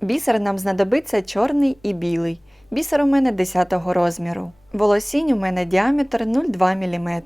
Бісер нам знадобиться чорний і білий. Бісер у мене 10 розміру. Волосінь у мене діаметр 0,2 мм.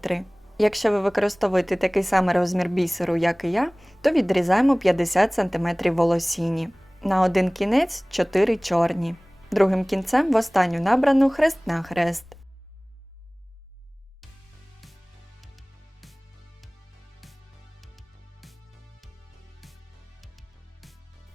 Якщо ви використовуєте такий самий розмір бісеру, як і я, то відрізаємо 50 см волосіні. На один кінець 4 чорні. Другим кінцем в останню набрану хрест на хрест.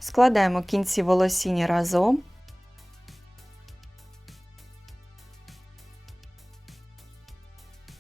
Складаємо кінці волосіні разом.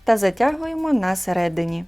Та затягуємо на середині.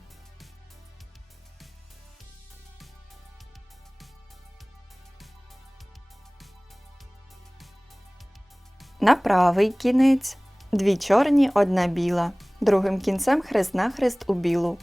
На правий кінець дві чорні, одна біла. Другим кінцем хрест на хрест у білу.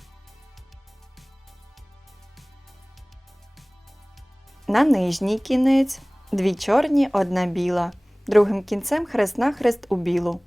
На нижній кінець дві чорні, одна біла. Другим кінцем хрест на хрест у білу.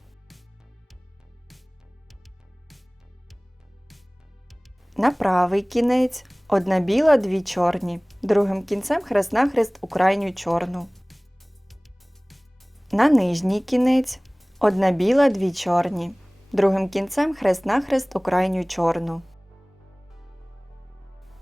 На правий кінець одна біла, дві чорні. Другим кінцем хрест на хрест у крайню чорну. На нижній кінець одна біла, дві чорні. Другим кінцем хрест на хрест у крайню чорну.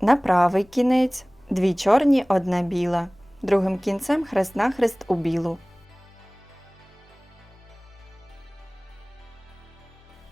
На правий кінець дві чорні, одна біла. Другим кінцем хрест на хрест у білу.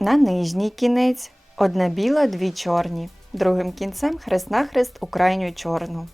На нижній кінець одна біла, дві чорні. Другим кінцем хрест на хрест у крайню чорну.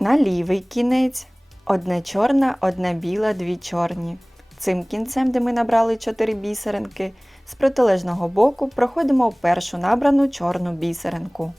На лівий кінець одна чорна, одна біла, дві чорні. Цим кінцем, де ми набрали 4 бісеринки, з протилежного боку проходимо в першу набрану чорну бісеринку.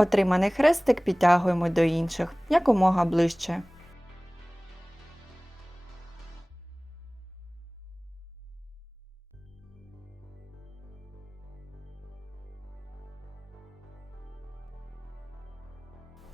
Отриманий хрестик підтягуємо до інших якомога ближче.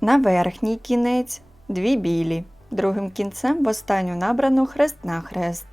На верхній кінець дві білі. Другим кінцем в останню набрану хрест на хрест.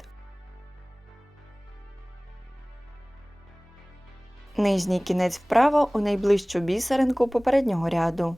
Нижній кінець вправо у найближчу бісеринку попереднього ряду.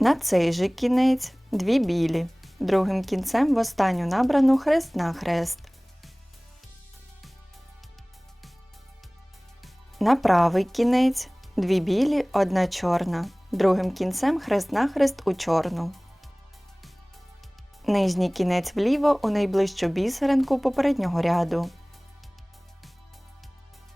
На цей же кінець дві білі. Другим кінцем в останню набрану хрест на хрест. На правий кінець Дві білі, одна чорна. Другим кінцем хрест на хрест у чорну. Нижній кінець вліво у найближчу бісеринку попереднього ряду.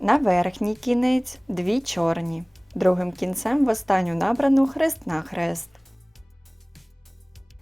На верхній кінець дві чорні. Другим кінцем в останню набрану хрест на хрест.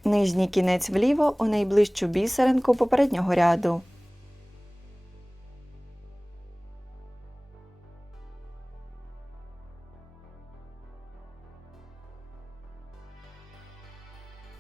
Нижній кінець вліво у найближчу бісеринку попереднього ряду.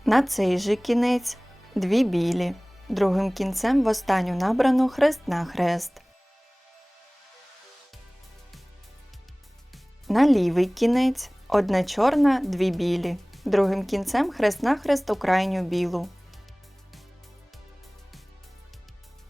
На цей же кінець дві білі. Другим кінцем в останню набрану хрест на хрест. На лівий кінець одна чорна, дві білі. Другим кінцем хрест на хрест у крайню білу.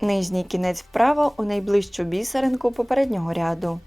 Нижній кінець вправо у найближчу бісеринку попереднього ряду.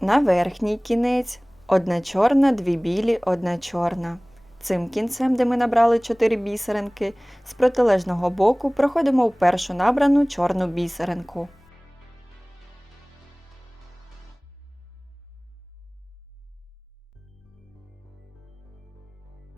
На верхній кінець одна чорна, дві білі, одна чорна. Цим кінцем, де ми набрали 4 бісеринки, з протилежного боку проходимо в першу набрану чорну бісеринку.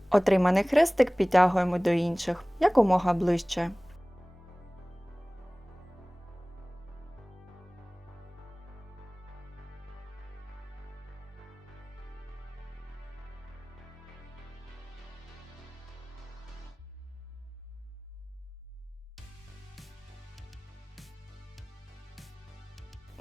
Отриманий хрестик підтягуємо до інших якомога ближче.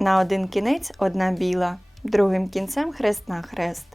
На один кінець одна біла, другим кінцем хрест на хрест.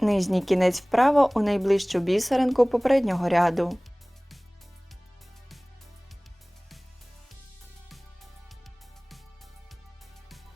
Нижній кінець вправо у найближчу бісеринку попереднього ряду.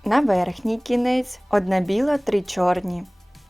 На верхній кінець одна біла, три чорні.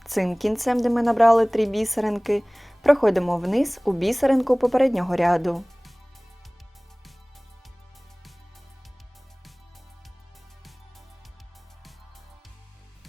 Цим кінцем, де ми набрали три бісеринки, проходимо вниз у бісеринку попереднього ряду.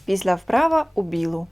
Після вправа у білу.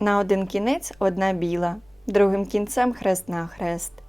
На один кінець одна біла, другим кінцем хрест на хрест.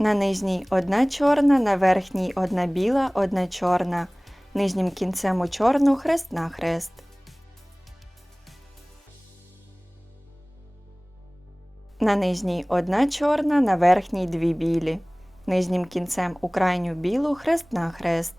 На нижній одна чорна, на верхній одна біла, одна чорна. Нижнім кінцем у чорну хрест на хрест. На нижній одна чорна, на верхній дві білі. Нижнім кінцем у крайню білу хрест на хрест.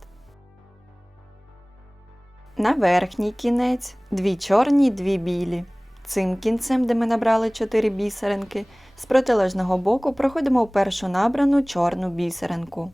На верхній кінець дві чорні, дві білі. Цим кінцем, де ми набрали 4 бісеринки, з протилежного боку проходимо в першу набрану чорну бісеринку.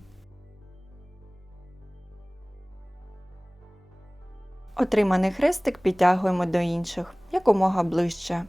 Отриманий хрестик підтягуємо до інших якомога ближче.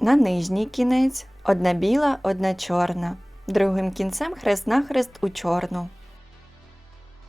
На нижній кінець одна біла, одна чорна. Другим кінцем хрест нахрест у чорну.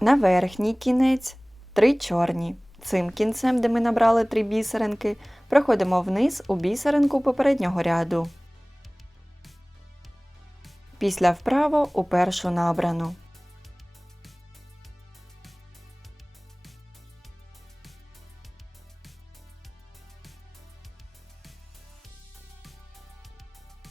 На верхній кінець три чорні. Цим кінцем, де ми набрали три бісеринки, проходимо вниз у бісеринку попереднього ряду. Після вправо у першу набрану.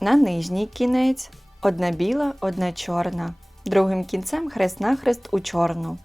На нижній кінець одна біла, одна чорна. Другим кінцем хрест нахрест у чорну.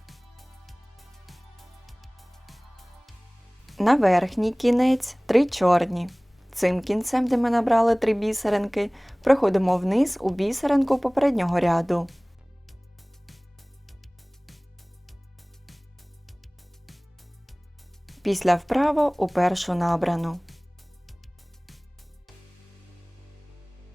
На верхній кінець три чорні. Цим кінцем, де ми набрали три бісеринки, проходимо вниз у бісеринку попереднього ряду. Після вправо у першу набрану.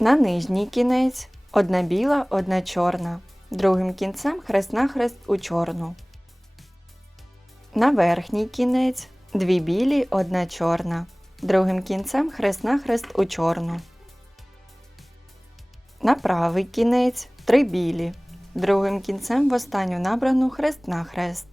На нижній кінець одна біла, одна чорна. Другим кінцем хрест нахрест у чорну. На верхній кінець дві білі, одна чорна. Другим кінцем хрест нахрест у чорну. На правий кінець три білі. Другим кінцем в останню набрану хрест нахрест.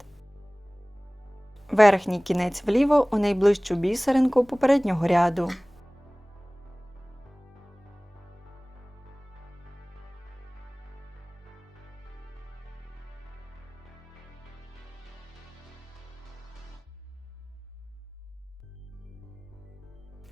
Верхній кінець вліво у найближчу бісеринку попереднього ряду.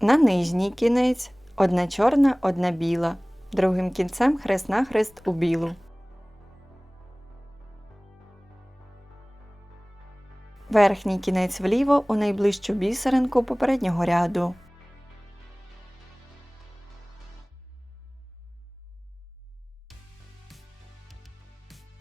На нижній кінець одна чорна, одна біла. Другим кінцем хрест нахрест у білу. Верхній кінець вліво у найближчу бісеринку попереднього ряду.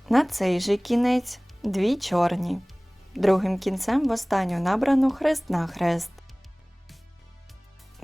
На цей же кінець дві чорні. Другим кінцем в останню набрану хрест на хрест.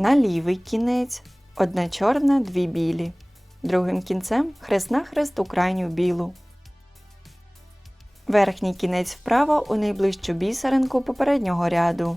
На лівий кінець одна чорна, дві білі. Другим кінцем хрест на хрест у крайню білу. Верхній кінець вправо у найближчу бісеринку попереднього ряду.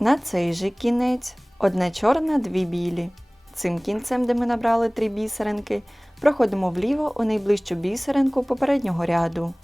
На цей же кінець одна чорна, дві білі. Цим кінцем, де ми набрали три бісеринки, проходимо вліво у найближчу бісеринку попереднього ряду.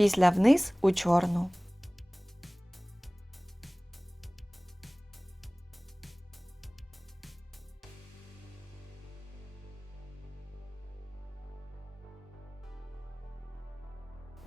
Після вниз у чорну.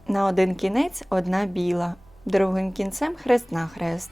На один кінець одна біла, другим кінцем хрест на хрест.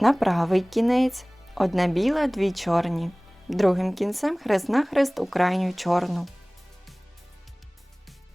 На правий кінець одна біла, дві чорні, другим кінцем хрест на хрест у крайню чорну.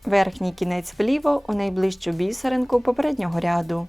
Верхній кінець вліво у найближчу бісеринку попереднього ряду.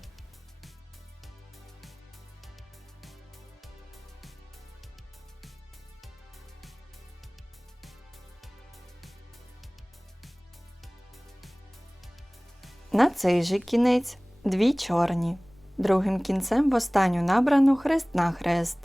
На цей же кінець дві чорні, другим кінцем в останню набрану хрест на хрест.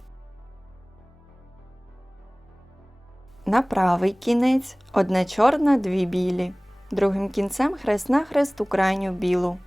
На правий кінець одна чорна, дві білі, другим кінцем хрест на хрест у крайню білу.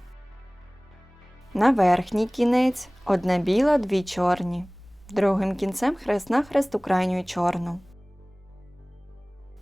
На верхній кінець одна біла, дві чорні, другим кінцем хрест на хрест у крайню чорну.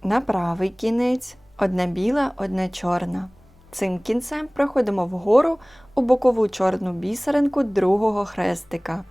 На правий кінець одна біла, одна чорна. Цим кінцем проходимо вгору у бокову чорну бісеринку другого хрестика.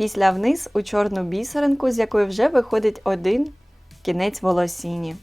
Після вниз у чорну бісеринку, з якої вже виходить один кінець волосіні.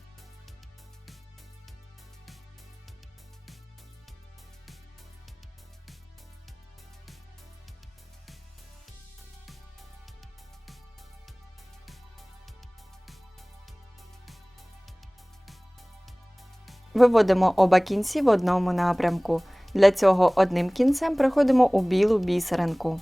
Виводимо оба кінці в одному напрямку. Для цього одним кінцем приходимо у білу бісеринку.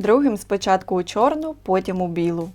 Другим спочатку у чорну, потім у білу.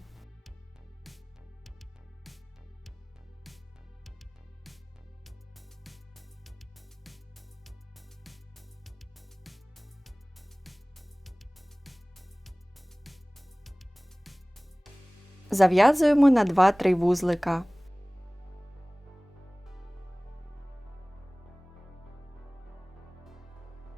Зав'язуємо на 2-3 вузлика.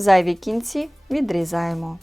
Зайві кінці відрізаємо.